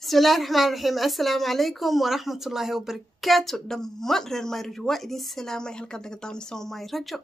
bismillahi raxmaan raxiim assalaamu calaykum waraxmatullaahi wabarakaatu dhammaan reer mayrajo waa idin salaamay halkaad naga daawanaysa mayrajo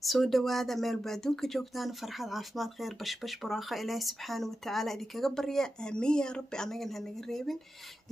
soo dhawaada meel baa adduunka joogtaan farxad caafimaad kheyr bashbash baraaqa ilaahi subxaana watacaala idinkaga barya. Aamiin yaa rabbi anagan ha naga reebin.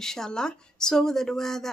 Insha allah soo wada dhawaada.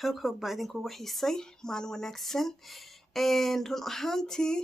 Xoog xoog baa idinkugu xiisay. Maalin wanaagsan. Run ahaantii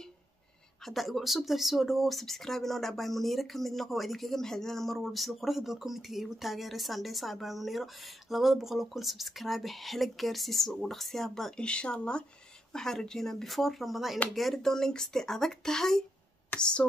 haddaa igu cusubtahay soo dhawow subscribe inoo dha abaa muniiro ka mid noqo waa idinkaga mahadinana mar walba sida quruxda badan comitiga iigu taageeraysaan dheesa abaa muniiro. Labada boqol kun subscribe hala gaarsiisa ugu dhaqsiyaa badan insha allah waxaa rajeynaa before ramadaan inay gaari doono inkastay adag tahay. So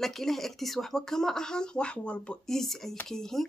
laakiin ilahay agtiisa waxba kama ahan wax walbo easy ayay ka yihiin.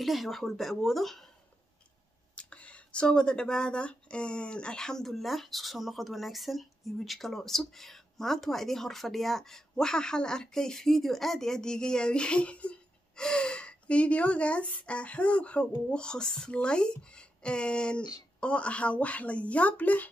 Ilaahay wax walba awoodo. Soo wada dhawaada alxamdulilah isku soo noqod wanaagsan iyo weji kaloo cusub. Maanta waa idiin hor fadhiyaa. Waxaa xal arkay video aad iyo aad iiga yaabiyey videogaas aa xoog xoog ugu qoslay oo ahaa wax la yaab leh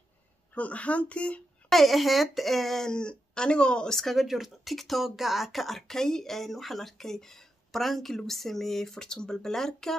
run ahaantii ay ahayd anigoo iskaga jiro tiktoka a ka arkay waxaan arkay baraankii lagu sameeyey fortuun balbalaarka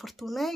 fortuuney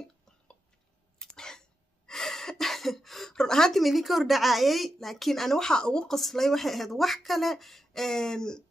run ahaantii ma idinka hordhacaayay laakiin ani waxaa ugu qoslay waxay ahayd wax kale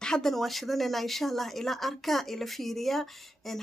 haddana waa shidanaynaa insha allah ila arka ila fiiriya.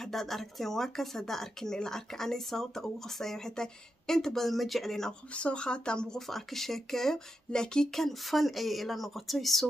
Haddaad aragteen waa kaas haddaa arkin ila arka. Ani sababta ugu qoslaya waxay tahay inta badan ma jeclin aan qof soo qaata amba qof aan ka sheekeeyo laakiin kan fan ayay ila noqotay so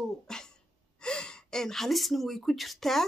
halisna way ku jirtaa.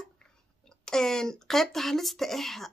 Qaybta halista ah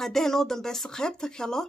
hadday noo dambeyso qaybta kalo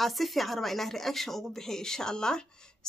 aa si fiican rabaa inaan reaction ugu bixiyo insha allah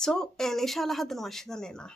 so insha allah haddana waan shidanaynaa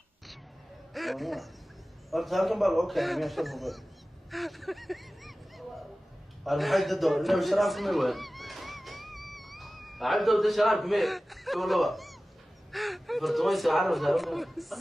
عبد ودي شراب كمير شو هو برتوين سعر ولا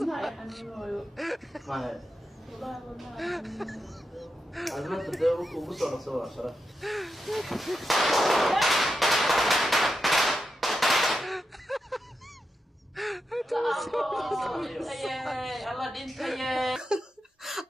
ما يحمل ما هي. والله والله عزمت الدوق وبصوا على صور شراب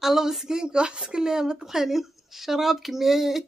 الله مسكينك وحسك ليه ما تقحنين sharaabki meeyey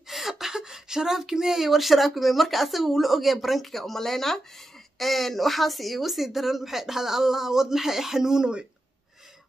sharaabki meeyey war sharaabki meeyey marka asaga wuu la ogaya barankiga umaleynaa waxaas iigu sii daran waxay dhahda allah wadnaha i xanuunoy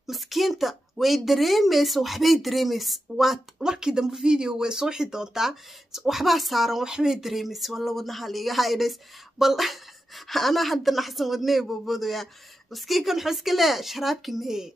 maskiinta way dareemaysa waxbay dareemaysa waa markii dambe video way suuxi doontaa waxbaa saaran waxbay dareemaysa walla wadnaha liiga haydhays bal anaa hadda naxsan wadnahey booboodoyaa maskiinkan wuxuu iska leeyahay sharaabki meeyey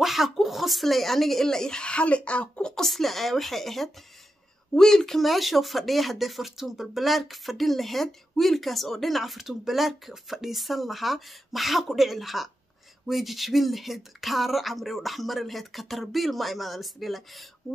waxaa ku qoslay aniga ilaa iyo xali ah ku qoslay ayaa waxay ahayd wiilka meeshoo fadhiya haddee fartuun balbalaarka fadhin lahayd wiilkaas oo dhinaca fartuun balaarka fadhiisan lahaa maxaa ku dhici lahaa? Way jijbin lahayd kaaro camri u dhexmari lahayd katarbiil ma imaada lasdhila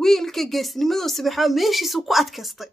wiilka geesnimadoosa maxaa meeshiisu ku adkaystay.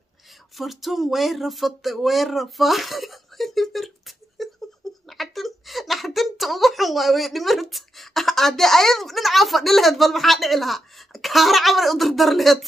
Fartuun way rafatay way rafaaday naxdinta ugu xun waay way dhimarta haddee ayad fadhi lahayd bal maxaa dhici lahaa? Kaaro camri u dardar lahayd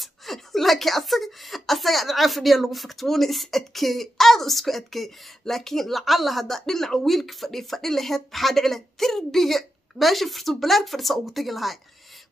laakiin asaga asaga dhinacaa fadhiya lagu fagta wuuna is adkeeyey aada u isku adkeeyey. Laakiin lacalla haddaa dhinaca wiilka fadhi fadhi lahayd maxaa dhici lahayd derbiga meesha furtuun balaarka fadhisa ugu tegi lahaa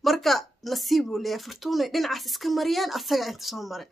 marka nasiib uu leeyahay furtuunay dhinacaas iska mariyaan asaga inta soo maray.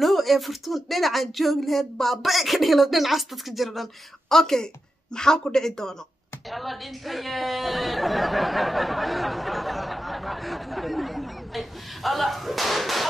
Low ee furtuun dhinacaan joogi lahayd baaba e ka dhigla dhinacaas dadka jira dhan okay maxaa ku dhici doono الله.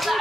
الله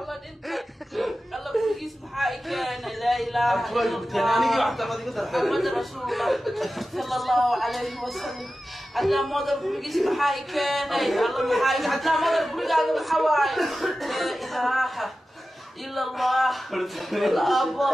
الله إنت. الله بوجيس محايك لا إله إلا الله. محمد رسول الله صلى الله عليه وسلم. عدنا مودر بوجيس محايك الله محايك عدنا مودر بوجيس محايك لا إله ilaallah laabo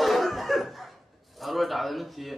arwa dhacda naftiya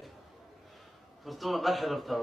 fartuma qarxi rabtaa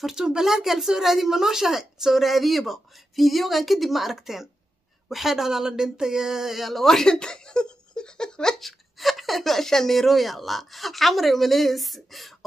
fartuun balaarkaal soo raadiye ma nooshahay soo raadiyaba fideogan kadib ma aragteen. Waxay dhahdaa la dhintay yaa la washintay meesha nairobi allaa xamray maleheysi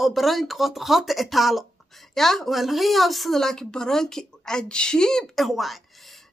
oo barainka qoota ee taalo ya waa laga yaabsada laakiin baraanki cajiib ah waay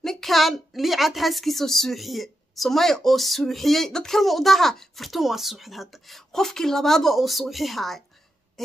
ninkan liicaad xaaskiisoo suuxiye somaya oo suuxiyey. Dad kalma u daha fartuun waa suuxda hadda. Qofkii labaad waa uu suuxi haaya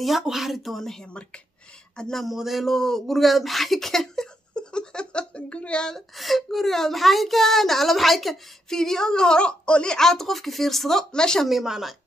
yaa u hari doonahe marka. Adnaa modeelo gurigaada maxay keen gurigaada gurigaada maxay keena alla maxay keen fideogii hore oo liicaad qofki fiirsado meeshaa ma imaanayo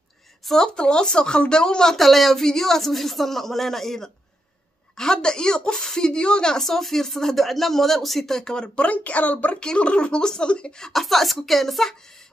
sababta loo soo khalday u maanta layaa fideogaas fiirsanna maleyna iida hadda iyada qof fideoga soo fiirsada hadduu cadnaa modeel u sii taga kabar baranki alal baranki lagu sameey asaa isku keena sax?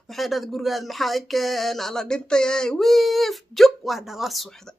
Waxay dhahda gurigaada maxaa keena alla dhintay wiif jug. Waa dha suuxda.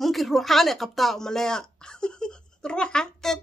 Mumkin ruuxaanay qabtaa umaleeya ruuxaanteed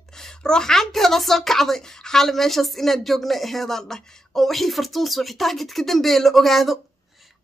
ruuxaanteeda soo kacday. Xaali meeshaas inaad joogna aheedaan dhah. Oo wixii fartuun suuxitaanka ka dambeeya la ogaado.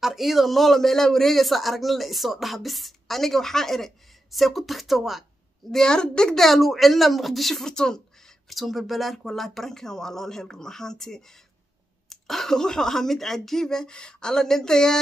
Ar iyadoo noola meelaha wareegaysaa aragna la isoo dhaha bis aniga waxaa ere see ku tagto waa diyaarad degdega lagu celina muqdisho furtuun furtuun balbalaarka wallaahi barankan waa loola hel run ahaantii. Wuxuu ahaa mid cajiib ah alla dhintaya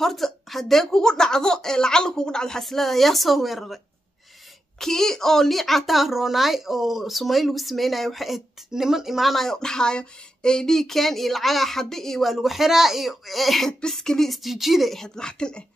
horta haddee kugu dhacdo ee lacala kugu dhacdo isleedaha yaa soo weeraray. Kii oo liicataa roonaay oo sumay lagu sameynayo waxay ahayd niman imaanayo oo dhahaayo ken iyo lacagaa xadi iyo waa lagu xiraa iyo ahayd bis keliya isjijiiday ahayd naxtin ah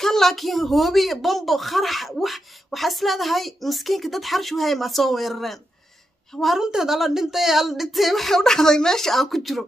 kan laakiin hoobi bombo qarax wax waxaa is leedahay maskiinka dad xarash wahaya maa soo weerareen. Waa runteed alla dhintay alla dhintay waxay u dhahday meesha aan ku jiro.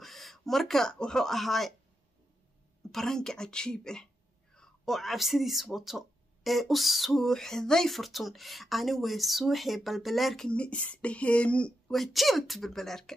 Marka wuxuu ahaa baranki cajiib ah oo cabsidiis wato ee u suuxday furtuun ani waa suuxee balbalaarka ma isdheheenin waa jiidata balbalaarka.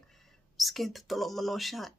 Maskiinta talo ma nooshahay.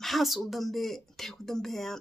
Maxaas u dambeeye intay ku dambeeyaan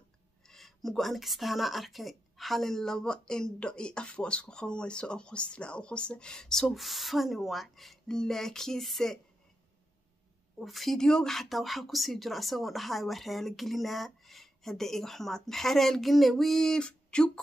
mugo-an kastaanaa arkay. Xalin laba indho iyo af waa isku qaban wayso oo qosla oo qosla. So fani waay laakiinse fideoga xataa waxaa ku sii jiro asagoo dhahayo waa raaligelinaa. Hadday iga xumaad. Maxaa raaligelinaya wiif jug.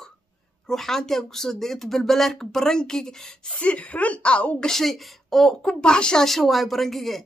Ruuxaantiaba ku soo degata balbalaarka barankiga si xun ah u gashay oo ku baashaasha waayo barankiga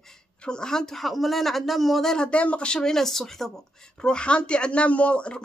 run ahaanti waxaa umaleyna cadnaan moodeel haddee maqashaba inay suuxdabo. Ruuxaantii cadnaan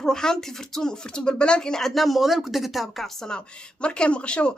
ruuxaantii furtuun balbalaarka inay cadnaan moodeel ku degataaba ka cabsanaa markay maqashaba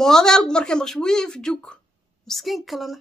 moodeel markay maqasho wiif jug. Miskiin kalena.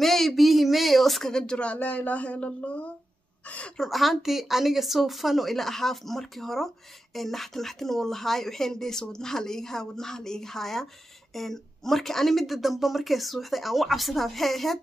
Meey biyihii meey oo iskaga jiraa laa ilaaha ila allah run ahaantii aniga soo fano ila ahaa markii hore naxti naxtin uu lahaayo waxayna dhehaysa wadnaha la iga wadnaha la iga marka ani midda dambe markay suuxday aan u cabsadaa waxay ahayd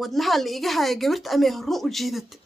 wadnaha la iga haaya gabarta amee run u jiidata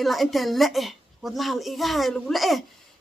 ilaa intaan la eh wadnaha la iga haaya lagu la eh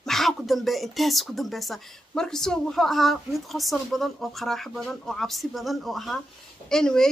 maxaa ku dambeeya intees ku dambeysaa marka soo wuxuu ahaa mid qosol badan oo qaraaxo badan oo cabsi badan oo ahaa. Anyway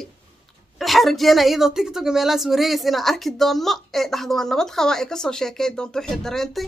waxaa rajeynaya iyadoo tiktoka meelahaas wareegaysa inaan arki doonno ee dhahdo waa nabad qabaa ee ka soo sheekay doonto waxay dareentay.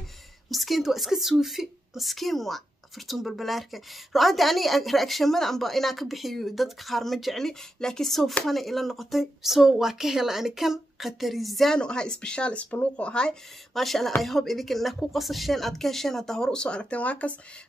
Maskiinta waa iska suufi maskiin waa furtuun balbalaarka. Ru-aantii aniga reagshamada amba inaan ka bixiyo dadka qaar ma jecli laakiin sow fana ila noqotay sow waa ka hela ani kan khatarizano ahaa isbishaal isbaluuqo ahay. Maasha allah i hope idinkan inaa ku qosasheen aad ka hesheen haddaa hore u soo aragteen waa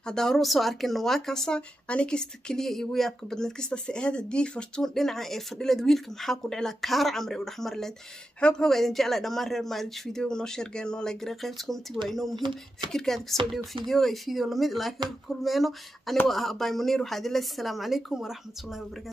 haddaa hore u soo arkinna waa kaasa ani kasta keliya igu yaabka badneed kastase ahayd haddii fartuun dhinaca ee fadhileed wiilka maxaa ku dhicilaa kaara camre u dhexmar leed xoog xooga idin jeclay dhammaan reer maarij videoga noo sheergeen noo laygare qaybta comitiga waa inoo muhiim. Fikirkaada ka soo dhigo videoga iyo video la mid ilaa ka kulmeeno anigoo ah abay muniir waxaa idin leeyahay asalaamu calaykum waraxmatullahi wabarakatu